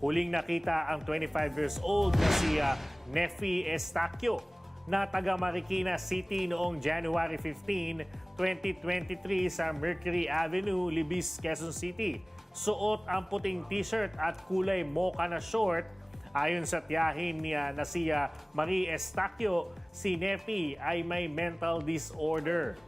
Huling nakita ang 25 years old na si ah, Nefi Estacio na taga Marikina City noong January 15, 2023 sa Mercury Avenue, Libis, Quezon City. Suot ang puting t-shirt at kulay mocha na short Ayon sa tiyahin niya na si ah, Marie Estacio, si Nefi ay may mental disorder.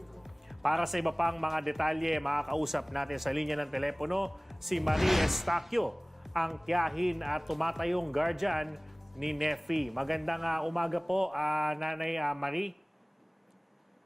Para sa iba pang mga detalye, makakausap natin sa linya ng telepono si Marie Estacio, ang tiyahin at tumatayong guardian ni Nefi. Magandang ah, umaga po, ah, Nanay ah, Marie.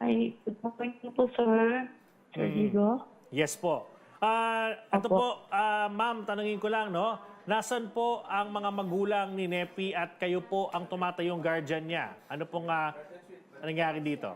Ay, good morning po, sir. Sir Digo. Yes po. Ah, ito Opo. po, ah, ma'am, tanungin ko lang, no? Nasaan po ang mga magulang ni Nepi at kayo po ang tumatayong guardian niya? Ano pong ah, nangyari dito?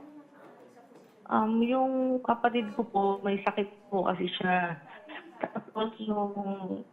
Um, yung kapatid ko po, may sakit po kasi siya. Tapos yung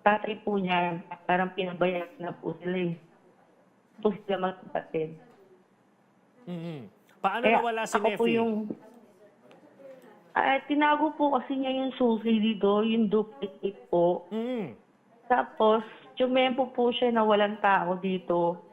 tatay po niya, parang pinabayaan na po sila eh. Po sila magkapatid. Mhm. Paano Kaya nawala si ako Nefi? po yung... Ah, tinago po kasi niya yung susi dito, yung duplicate po. Mhm. Tapos, tumempo po siya na walang tao dito.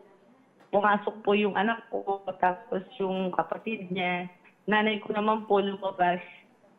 Pumasok po yung anak ko, tapos yung kapatid niya. Nanay ko naman po lumabas.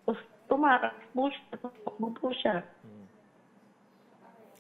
Tapos tumakas po siya, tumakbo po siya.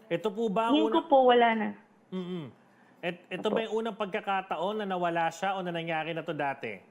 Ito po ba ang Ngayon ko una... po wala na. Mhm. Et, ito ba yung unang pagkakataon na nawala siya o na nangyari na to dati?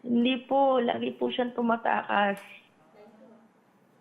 Hindi po, lagi po siyang tumatakas.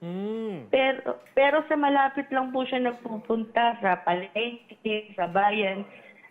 Mhm. Pero, pero sa malapit lang po siya nagpupunta sa palengke, sa bayan.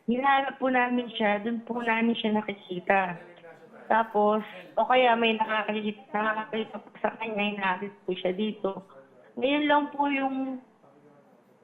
Hinahanap po namin siya, doon po namin siya nakikita. Tapos, o kaya may nakakita, nakakita po sa kanya, hinahanap po siya dito. Ngayon lang po yung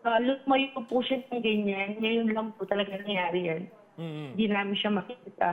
uh, lumayo po siya ng ganyan. Ngayon lang po talaga nangyari yan. Mhm. Hindi namin siya makikita.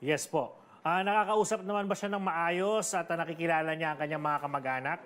Yes po. Ah, nakakausap naman ba siya ng maayos at ah, nakikilala niya ang kanyang mga kamag-anak?